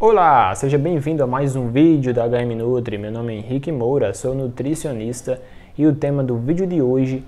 Olá, seja bem-vindo a mais um vídeo da HM Nutri. Meu nome é Henrique Moura, sou nutricionista e o tema do vídeo de hoje,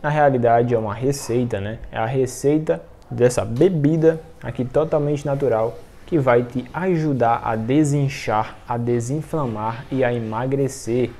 na realidade, é uma receita, né? É a receita dessa bebida aqui totalmente natural que vai te ajudar a desinchar, a desinflamar e a emagrecer,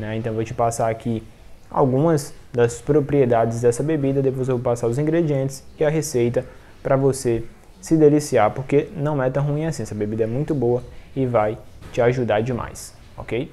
né? Então vou te passar aqui algumas das propriedades dessa bebida, depois eu vou passar os ingredientes e a receita para você se deliciar, porque não é tão ruim assim. Essa bebida é muito boa e vai te ajudar demais, ok?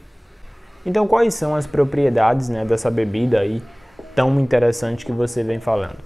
Então, quais são as propriedades né, dessa bebida aí tão interessante que você vem falando?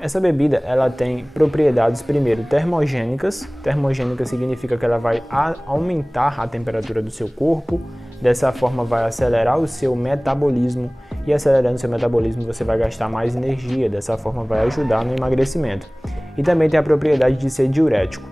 Essa bebida ela tem propriedades primeiro termogênicas. Termogênica significa que ela vai aumentar a temperatura do seu corpo, dessa forma vai acelerar o seu metabolismo e acelerando seu metabolismo você vai gastar mais energia, dessa forma vai ajudar no emagrecimento. E também tem a propriedade de ser diurético.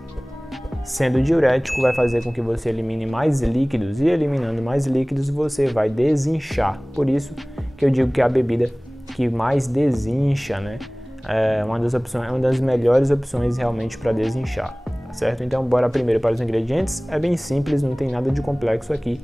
Sendo diurético, vai fazer com que você elimine mais líquidos e eliminando mais líquidos você vai desinchar. Por isso que eu digo que é a bebida que mais desincha, né? É uma das opções, é uma das melhores opções realmente para desinchar, tá certo? Então, bora primeiro para os ingredientes. É bem simples, não tem nada de complexo aqui.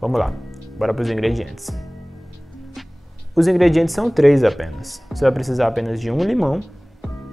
Vamos lá, bora para os ingredientes. Os ingredientes são três apenas. Você vai precisar apenas de um limão,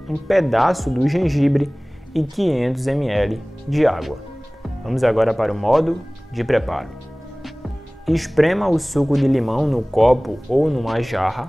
um pedaço do gengibre e 500 ml de água. Vamos agora para o modo de preparo. Esprema o suco de limão no copo ou numa jarra.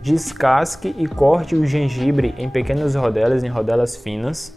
Descasque e corte o gengibre em pequenas rodelas, em rodelas finas.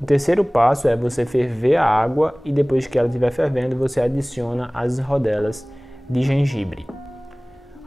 O terceiro passo é você ferver a água e depois que ela estiver fervendo, você adiciona as rodelas de gengibre.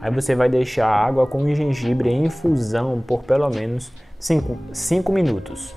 Aí você vai deixar a água com o gengibre em infusão por pelo menos 5 minutos.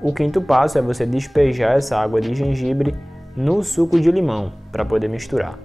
O quinto passo é você despejar essa água de gengibre no suco de limão para poder misturar.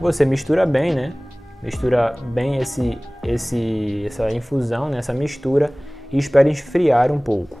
Você mistura bem, né? Mistura bem esse, esse, essa infusão, né? essa mistura e espera esfriar um pouco.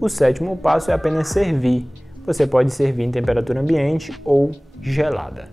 O sétimo passo é apenas servir. Você pode servir em temperatura ambiente ou gelada,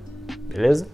beleza?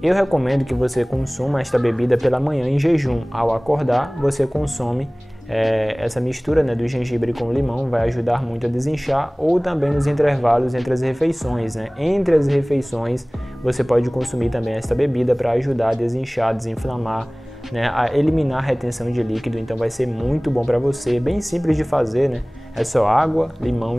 Eu recomendo que você consuma esta bebida pela manhã em jejum. Ao acordar, você consome é, essa mistura né, do gengibre com limão, vai ajudar muito a desinchar, ou também nos intervalos entre as refeições. Né? Entre as refeições, você pode consumir também esta bebida para ajudar a desinchar, desinflamar, né, a eliminar a retenção de líquido. Então vai ser muito bom para você, bem simples de fazer, né? É só água, limão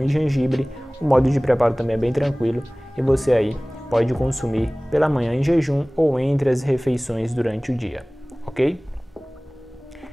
e gengibre. O modo de preparo também é bem tranquilo e você aí pode consumir pela manhã em jejum ou entre as refeições durante o dia, ok?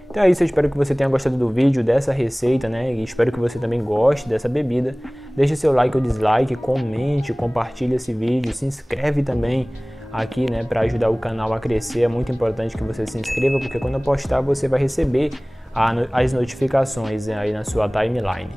Então é isso, eu espero que você tenha gostado do vídeo, dessa receita, né? E espero que você também goste dessa bebida. Deixe seu like ou dislike, comente, compartilhe esse vídeo, se inscreve também aqui, né, para ajudar o canal a crescer. É muito importante que você se inscreva, porque quando eu postar você vai receber a, as notificações né, aí na sua timeline.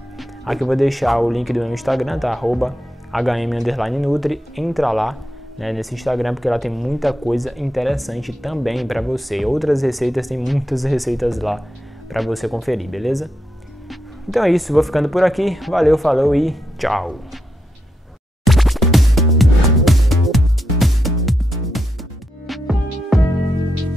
Aqui eu vou deixar o link do meu Instagram, tá? Arroba hm_nutri, entra lá né, nesse Instagram porque lá tem muita coisa interessante também para você. Outras receitas, tem muitas receitas lá para você conferir, beleza? Então é isso, vou ficando por aqui. Valeu, falou e tchau!